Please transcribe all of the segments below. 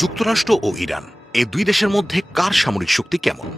যুক্তরাষ্ট্র ও ইরান এই দুই দেশের মধ্যে কার সামরিক শক্তি কেমন?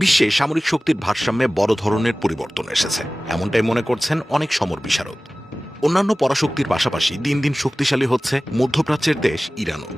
বিশ্বে সামরিক শক্তির ভারসাম্যে বড় ধরনের পরিবর্তন এসেছে, এমনটাই মনে করছেন অনেক সমর বিশারদ। অন্যান্য পরাশক্তির পাশাপাশি দিন দিন শক্তিশালী হচ্ছে মধ্যপ্রাচ্যের দেশ ইরানও।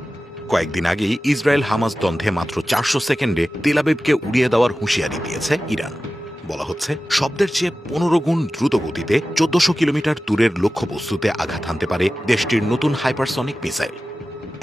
কয়েকদিন আগেই ইসরায়েল হামাস দ্বন্দ্বে মাত্র চারশো সেকেন্ডে তেলাবিবকে উড়িয়ে দেওয়ার হুঁশিয়ারি দিয়েছে ইরান। বলা হচ্ছে, শব্দের চেয়ে পনেরো গুণ দ্রুত গতিতে চোদ্দশো কিলোমিটার দূরের লক্ষ্যবস্তুতে আঘাত হানতে পারে দেশটির নতুন হাইপারসনিক মিসাইল।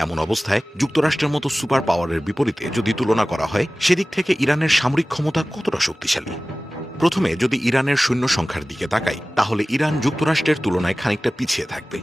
এমন অবস্থায় যুক্তরাষ্ট্রের মতো সুপার পাওয়ারের বিপরীতে যদি তুলনা করা হয়, সেদিক থেকে ইরানের সামরিক ক্ষমতা কতটা শক্তিশালী? প্রথমে যদি ইরানের সৈন্য সংখ্যার দিকে তাকাই, তাহলে ইরান যুক্তরাষ্ট্রের তুলনায় খানিকটা পিছিয়ে থাকবে।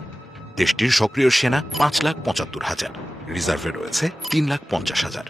দেশটির সক্রিয় সেনা পাঁচ লাখ পঁচাত্তর হাজার, রিজার্ভে রয়েছে তিন লাখ পঞ্চাশ হাজার।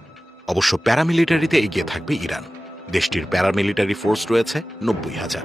অবশ্য প্যারামিলিটারিতে এগিয়ে থাকবে ইরান। দেশটির প্যারামিলিটারি ফোর্স রয়েছে নব্বই হাজার।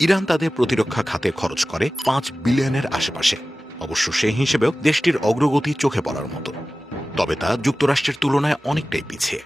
ইরান তাদের প্রতিরক্ষা খাতে খরচ করে পাঁচ বিলিয়নের আশেপাশে। অবশ্য সেই হিসেবেও দেশটির অগ্রগতি চোখে পড়ার মতো। তবে তা যুক্তরাষ্ট্রের তুলনায় অনেকটাই পিছিয়ে।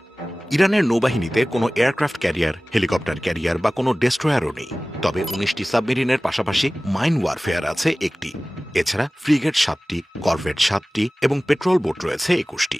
ইরানের নৌবাহিনীতে কোনো এয়ারক্রাফট ক্যারিয়ার, হেলিকপ্টার ক্যারিয়ার বা কোনো ডেস্ট্রয়ারও নেই। তবে উনিশটি সাবমেরিনের পাশাপাশি মাইন ওয়ারফেয়ার আছে একটি। এছাড়া ফ্রিগেট সাতটি, করভেট সাতটি এবং পেট্রোল বোট রয়েছে একুশটি।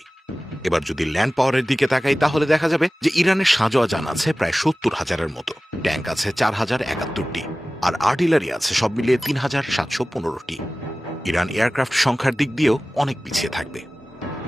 এবার যদি ল্যান্ড পাওয়ারের দিকে তাকাই, তাহলে দেখা যাবে যে ইরানের সাজোয়া যান আছে প্রায় সত্তর হাজারের মতো। ট্যাঙ্ক আছে চার হাজার একাত্তরটি আর আর্টিলারি আছে সব মিলিয়ে তিন হাজার সাতশো পনেরোটি। ইরান এয়ারক্রাফট সংখ্যার দিক দিয়েও অনেক পিছিয়ে থাকবে।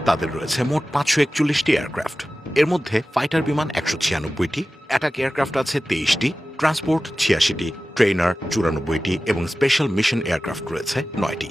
তাদের রয়েছে মোট পাঁচশো একচল্লিশটি এয়ারক্রাফট এর মধ্যে ফাইটার বিমান একশো ছিয়ানব্বইটি অ্যাটাক এয়ারক্রাফট আছে তেইশটি ট্রান্সপোর্ট ছিয়াশিটি ট্রেনার চুরানব্বইটি এবং স্পেশাল মিশন এয়ারক্রাফট রয়েছে নয়টি।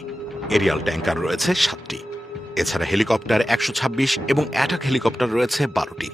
এরিয়াল ট্যাঙ্কার রয়েছে সাতটি। এছাড়া হেলিকপ্টার একশো ছাব্বিশ এবং অ্যাটাক হেলিকপ্টার রয়েছে বারোটি।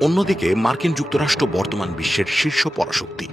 অন্যদিকে মার্কিন যুক্তরাষ্ট্র বর্তমান বিশ্বের শীর্ষ পরাশক্তি।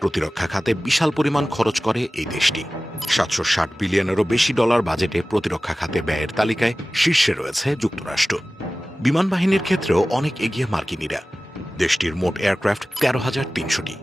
প্রতিরক্ষা খাতে বিশাল পরিমাণ খরচ করে এই দেশটি। সাতশো ষাট বিলিয়নেরও বেশি ডলার বাজেটে প্রতিরক্ষা খাতে ব্যয়ের তালিকায় শীর্ষে রয়েছে যুক্তরাষ্ট্র। বিমান বাহিনীর ক্ষেত্রেও অনেক এগিয়ে মার্কিনীরা। দেশটির মোট এয়ারক্রাফট তেরো হাজার তিনশোটি।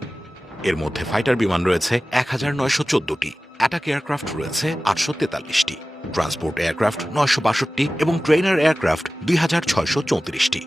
এর মধ্যে ফাইটার বিমান রয়েছে এক হাজার নয়শো চোদ্দটি। অ্যাটাক এয়ারক্রাফট রয়েছে আটশো তেতাল্লিশটি ট্রান্সপোর্ট এয়ারক্রাফট নয়শো বাষট্টি এবং ট্রেনার এয়ারক্রাফট দুই হাজার ছয়শো চৌত্রিশটি।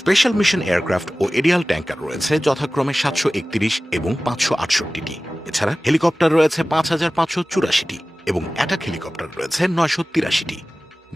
স্পেশাল মিশন এয়ারক্রাফট ও এরিয়াল ট্যাঙ্কার রয়েছে যথাক্রমে সাতশো একত্রিশ এবং পাঁচশো আটষট্টিটি। এছাড়া হেলিকপ্টার রয়েছে পাঁচ হাজার পাঁচশো চুরাশিটি এবং অ্যাটাক হেলিকপ্টার রয়েছে নয়শো তিরাশিটি।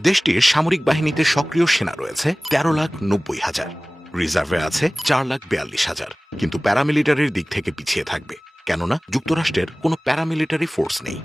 দেশটির সামরিক বাহিনীতে সক্রিয় সেনা রয়েছে তেরো লাখ নব্বই হাজার। রিজার্ভে আছে চার লাখ বিয়াল্লিশ হাজার, কিন্তু প্যারামিলিটারির দিক থেকে পিছিয়ে থাকবে। কেননা যুক্তরাষ্ট্রের কোনো প্যারামিলিটারি ফোর্স নেই।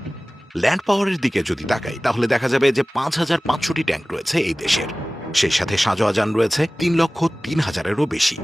ল্যান্ড পাওয়ারের দিকে যদি তাকাই, তাহলে দেখা যাবে যে পাঁচ হাজার পাঁচশোটি ট্যাঙ্ক রয়েছে এই দেশের। সেই সাথে সাজোয়া যান রয়েছে তিন লক্ষ তিন হাজারেরও বেশি।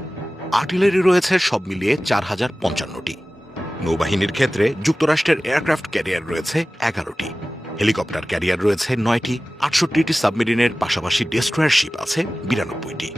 আর্টিলারি রয়েছে সব মিলিয়ে চার হাজার পঞ্চান্নটি। নৌবাহিনীর ক্ষেত্রে যুক্তরাষ্ট্রের এয়ারক্রাফট ক্যারিয়ার রয়েছে এগারোটি। হেলিকপ্টার ক্যারিয়ার রয়েছে নয়টি। আটষট্টিটি সাবমেরিনের পাশাপাশি ডেস্ট্রয়ার শিপ আছে বিরানব্বইটি।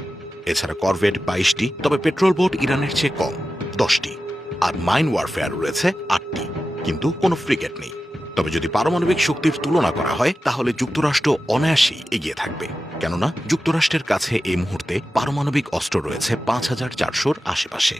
এছাড়া করভেট বাইশটি, তবে পেট্রোল বোট ইরানের চেয়ে কম, দশটি। আর মাইন ওয়ারফেয়ার রয়েছে আটটি, কিন্তু কোনো ফ্রিগেট নেই। তবে যদি পারমাণবিক শক্তির তুলনা করা হয়, তাহলে যুক্তরাষ্ট্র অনায়াসেই এগিয়ে থাকবে। কেননা, যুক্তরাষ্ট্রের কাছে এই মুহূর্তে পারমাণবিক অস্ত্র রয়েছে পাঁচ হাজার চারশোর আশেপাশে।